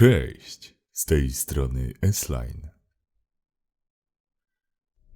Cześć, z tej strony S-Line.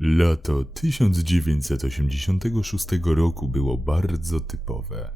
Lato 1986 roku było bardzo typowe.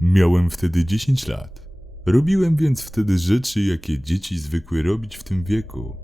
Miałem wtedy 10 lat. Robiłem więc wtedy rzeczy, jakie dzieci zwykły robić w tym wieku.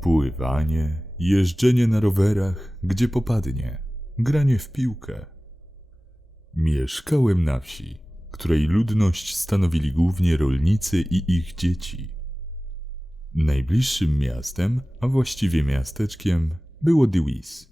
Pływanie, jeżdżenie na rowerach, gdzie popadnie, granie w piłkę. Mieszkałem na wsi, której ludność stanowili głównie rolnicy i ich dzieci. Najbliższym miastem, a właściwie miasteczkiem, było Dewis.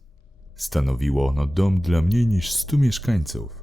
Stanowiło ono dom dla mniej niż stu mieszkańców.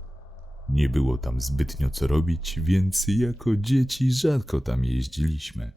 Nie było tam zbytnio co robić, więc jako dzieci rzadko tam jeździliśmy.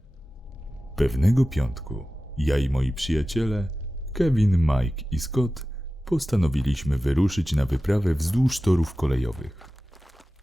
Pewnego piątku ja i moi przyjaciele, Kevin, Mike i Scott, postanowiliśmy wyruszyć na wyprawę wzdłuż torów kolejowych.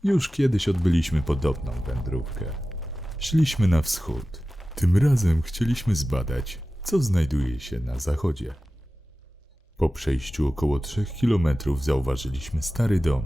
Już kiedyś odbyliśmy podobną wędrówkę. Szliśmy na wschód. Tym razem chcieliśmy zbadać, co znajduje się na zachodzie. Po przejściu około 3 kilometrów zauważyliśmy stary dom,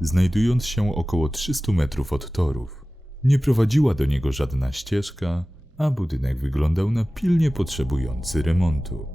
znajdujący się około 300 metrów od torów. Nie prowadziła do niego żadna ścieżka, a budynek wyglądał na pilnie potrzebujący remontu.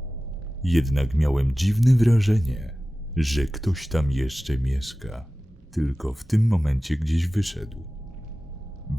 Jednak miałem dziwne wrażenie, że ktoś tam jeszcze mieszka. Tylko w tym momencie gdzieś wyszedł.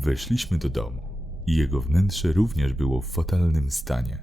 Weszliśmy do domu i jego wnętrze również było w fatalnym stanie.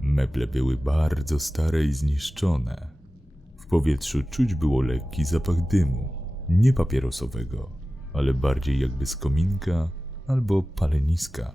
Meble były bardzo stare i zniszczone. W powietrzu czuć było lekki zapach dymu, nie papierosowego, ale bardziej jakby z kominka albo paleniska.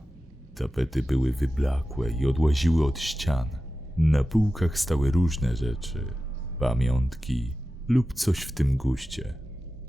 Tapety były wyblakłe i odłaziły od ścian. Na półkach stały różne rzeczy, pamiątki lub coś w tym guście.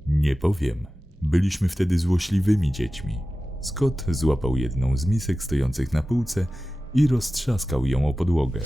Nie powiem, byliśmy wtedy złośliwymi dziećmi. Scott złapał jedną z misek stojących na półce i roztrzaskał ją o podłogę.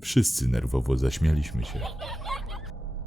Wszyscy nerwowo zaśmialiśmy się.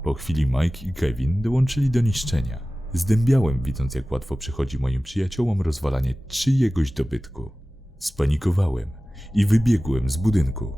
Po chwili Mike i Kevin dołączyli do niszczenia. Zdębiałem, widząc jak łatwo przychodzi moim przyjaciołom rozwalanie czyjegoś dobytku. Spanikowałem i wybiegłem z budynku.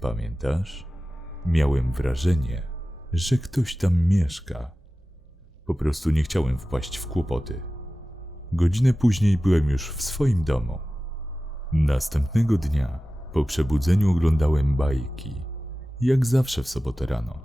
Pamiętasz? Miałem wrażenie, że ktoś tam mieszka. Po prostu nie chciałem wpaść w kłopoty. Godzinę później byłem już w swoim domu. Następnego dnia, po przebudzeniu, oglądałem bajki. Jak zawsze w sobotę rano.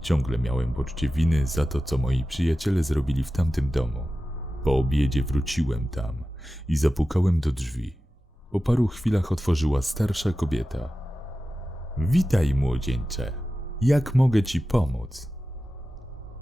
Ciągle miałem poczucie winy za to, co moi przyjaciele zrobili w tamtym domu. Po obiedzie wróciłem tam i zapukałem do drzwi. Po paru chwilach otworzyła starsza kobieta. Witaj, młodzieńcze. Jak mogę ci pomóc?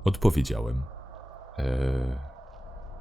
Odpowiedziałem. Eee,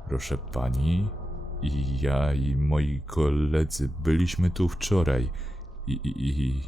proszę pani, i ja i moi koledzy byliśmy tu wczoraj i, i, i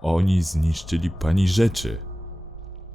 oni zniszczyli pani rzeczy.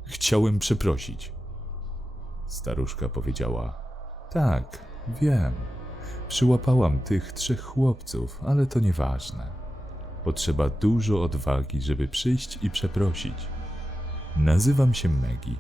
Chciałem przeprosić. Staruszka powiedziała: Tak, wiem. Przyłapałam tych trzech chłopców, ale to nieważne. Potrzeba dużo odwagi, żeby przyjść i przeprosić. Nazywam się Maggie.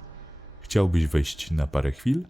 Chciałbyś wejść na parę chwil?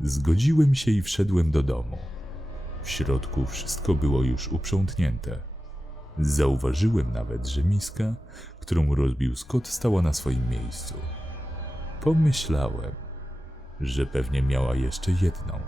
Zgodziłem się i wszedłem do domu. W środku wszystko było już uprzątnięte. Zauważyłem nawet, że miska, którą rozbił Scott, stała na swoim miejscu. Pomyślałem, że pewnie miała jeszcze jedną,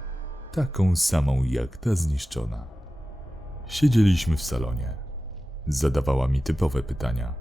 taką samą jak ta zniszczona. Siedzieliśmy w salonie. Zadawała mi typowe pytania: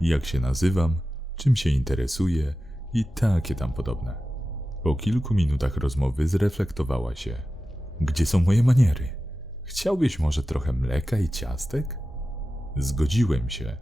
jak się nazywam, czym się interesuję i takie tam podobne. Po kilku minutach rozmowy zreflektowała się. Gdzie są moje maniery? Chciałbyś może trochę mleka i ciastek? Zgodziłem się.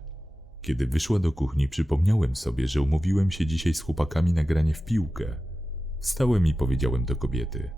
Kiedy wyszła do kuchni, przypomniałem sobie, że umówiłem się dzisiaj z chłopakami na granie w piłkę. Wstałem i powiedziałem do kobiety: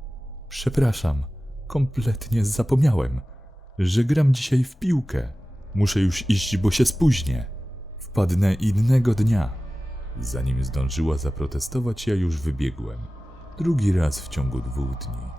Przepraszam, kompletnie zapomniałem, że gram dzisiaj w piłkę. Muszę już iść, bo się spóźnię. Wpadnę innego dnia. Zanim zdążyła zaprotestować, ja już wybiegłem. Drugi raz w ciągu dwóch dni.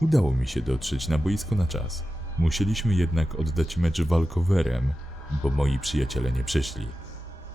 Udało mi się dotrzeć na boisko na czas. Musieliśmy jednak oddać mecz walkowerem, bo moi przyjaciele nie przyszli.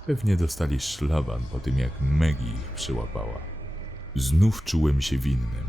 Pewnie dostali szlaban po tym, jak Maggie ich przyłapała. Znów czułem się winnym.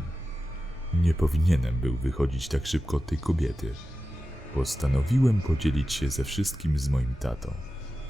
Nie powinienem był wychodzić tak szybko od tej kobiety. Postanowiłem podzielić się ze wszystkim z moim tatą.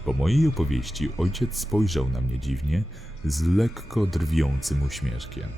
Po mojej opowieści ojciec spojrzał na mnie dziwnie, z lekko drwiącym uśmieszkiem.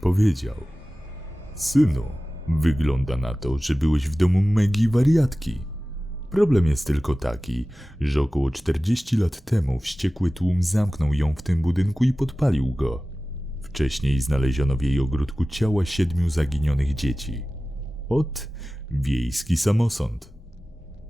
Powiedział: Synu, Wygląda na to, że byłeś w domu Megi wariatki. Problem jest tylko taki, że około 40 lat temu wściekły tłum zamknął ją w tym budynku i podpalił go. Wcześniej znaleziono w jej ogródku ciała siedmiu zaginionych dzieci. Ot, wiejski samosąd.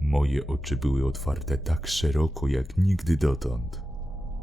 Moje oczy były otwarte tak szeroko jak nigdy dotąd.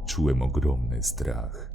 Czułem ogromny strach.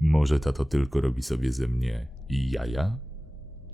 Może tato tylko robi sobie ze mnie i jaja?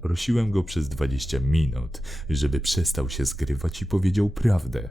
Prosiłem go przez 20 minut, żeby przestał się zgrywać i powiedział prawdę.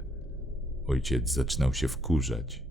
Ojciec zaczynał się wkurzać.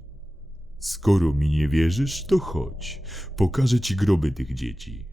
Skoro mi nie wierzysz, to chodź. Pokażę ci groby tych dzieci.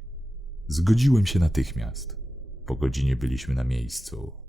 Zgodziłem się natychmiast. Po godzinie byliśmy na miejscu.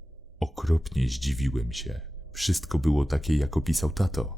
Okropnie zdziwiłem się. Wszystko było takie, jak opisał tato.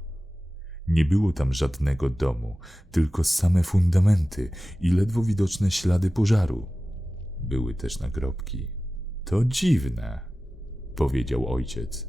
Nie było tam żadnego domu, tylko same fundamenty i ledwo widoczne ślady pożaru. Były też nagrobki. To dziwne, powiedział ojciec.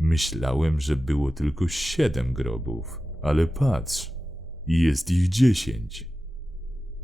Myślałem, że było tylko siedem grobów, ale patrz, jest ich dziesięć.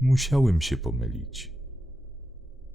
Musiałem się pomylić.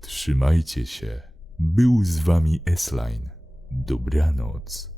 Trzymajcie się. Był z wami Esline. Dobranoc.